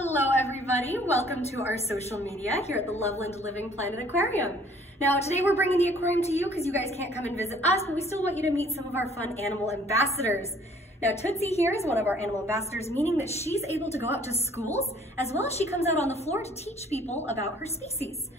Hello everybody, welcome to our social media here at the Loveland Living Planet Aquarium. Now today we're bringing the aquarium to you because you guys can't come and visit us, but we still want you to meet some of our fun animal ambassadors. Now Tootsie here is one of our animal ambassadors, meaning that she's able to go out to schools as well as she comes out on the floor to teach people about her species.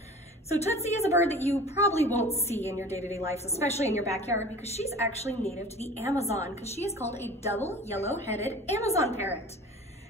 So Tootsie is a bird that you probably won't see in your day-to-day -day especially in your backyard, because she's actually native to the Amazon, because she is called a double yellow-headed Amazon parrot.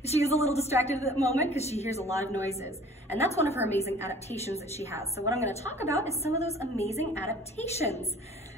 She is a little distracted at the moment because she hears a lot of noises. And that's one of her amazing adaptations that she has. So what I'm gonna talk about is some of those amazing adaptations.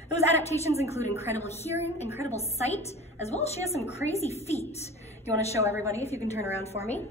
Those adaptations include incredible hearing, incredible sight, as well as she has some crazy feet. Do you wanna show everybody if you can turn around for me?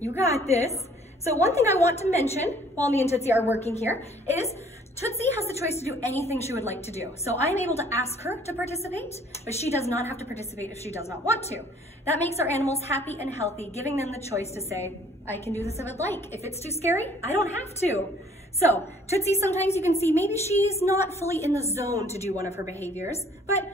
You got this. So one thing I want to mention while me and Tootsie are working here is Tootsie has the choice to do anything she would like to do. So I'm able to ask her to participate, but she does not have to participate if she does not want to. That makes our animals happy and healthy, giving them the choice to say, I can do this if I'd like. If it's too scary, I don't have to. So Tootsie, sometimes you can see maybe she's not fully in the zone to do one of her behaviors, but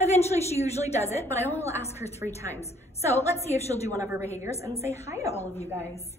eventually she usually does it, but I only will ask her three times. So let's see if she'll do one of her behaviors and say hi to all of you guys.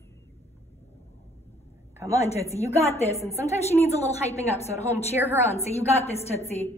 Come on, Tootsie, you got this. And sometimes she needs a little hyping up, so at home, cheer her on. Say, you got this, Tootsie.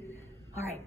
All right.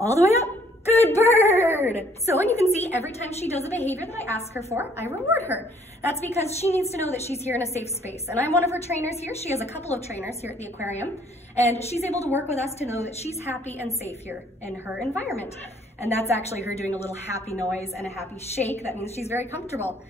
All the way up. Good bird. So, and you can see every time she does a behavior that I ask her for, I reward her. That's because she needs to know that she's here in a safe space. And I'm one of her trainers here. She has a couple of trainers here at the aquarium. And she's able to work with us to know that she's happy and safe here in her environment. And that's actually her doing a little happy noise and a happy shake. That means she's very comfortable.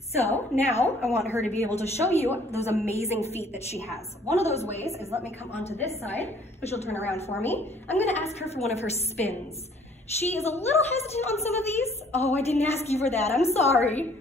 So now I want her to be able to show you those amazing feet that she has. One of those ways is, let me come onto this side, which she'll turn around for me. I'm gonna ask her for one of her spins. She is a little hesitant on some of these. Oh, I didn't ask you for that, I'm sorry.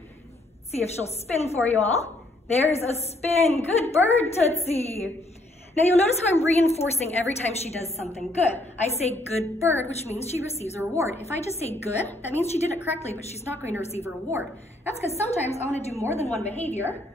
See if she'll spin for you all. There's a spin, good bird, Tootsie. Now you'll notice how I'm reinforcing every time she does something good. I say good bird, which means she receives a reward. If I just say good, that means she did it correctly, but she's not going to receive a reward. That's because sometimes I wanna do more than one behavior.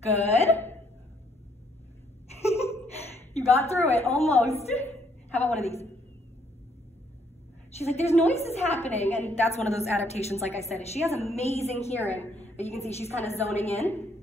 Good. you got through it, almost. How about one of these? She's like, there's noises happening. And that's one of those adaptations, like I said, she has amazing hearing, but you can see she's kind of zoning in.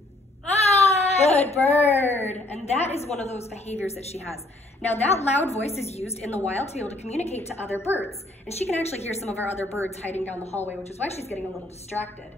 Good bird. And that is one of those behaviors that she has. Now that loud voice is used in the wild to be able to communicate to other birds. And she can actually hear some of our other birds hiding down the hallway, which is why she's getting a little distracted.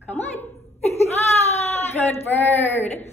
Come on. Ah. Good bird.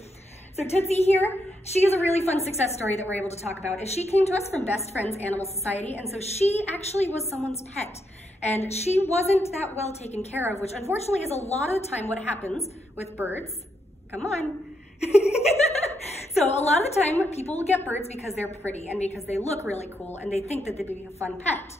So Tootsie here, she is a really fun success story that we're able to talk about. Is she came to us from Best Friends Animal Society, and so she actually was someone's pet. And she wasn't that well taken care of, which unfortunately is a lot of the time what happens with birds. Come on. so a lot of the time people will get birds because they're pretty and because they look really cool and they think that they'd be a fun pet.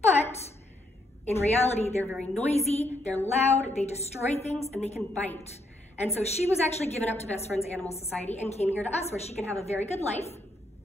But in reality, they're very noisy, they're loud, they destroy things, and they can bite. And so she was actually given up to Best Friends Animal Society and came here to us where she can have a very good life.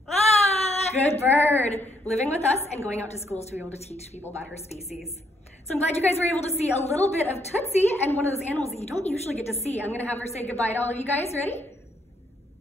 Ah! Good bird. Living with us and going out to schools to be able to teach people about her species. So I'm glad you guys were able to see a little bit of Tootsie and one of those animals that you don't usually get to see. I'm gonna have her say goodbye to all of you guys. Ready?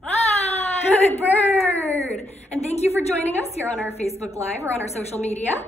Bye! Good bird! And thank you for joining us here on our Facebook Live or on our social media.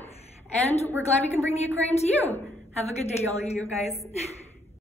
And we're glad we can bring the aquarium to you. Have a good day, all of you guys.